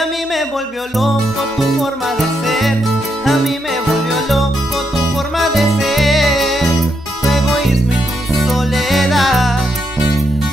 A mí me volvió loco tu forma de ser, a mí me volvió loco tu forma de ser, tu egoísmo y tu soledad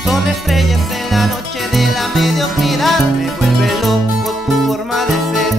son estrellas en la noche de la mediocridad, me vuelve loco tu forma de ser,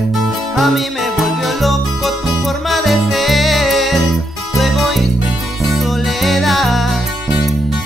a mí me volvió loco tu forma de ser, tu egoísmo y tu soledad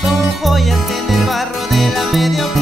son joyas en el barro de la mediocridad.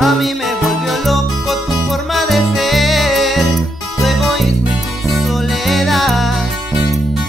A mí me volvió loco tu forma de ser. Tu egoísmo y tu soledad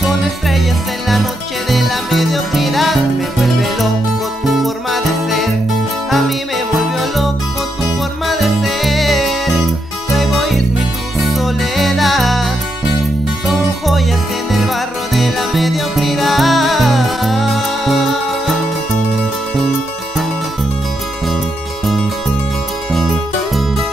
son estrellas en la noche de la mediocridad.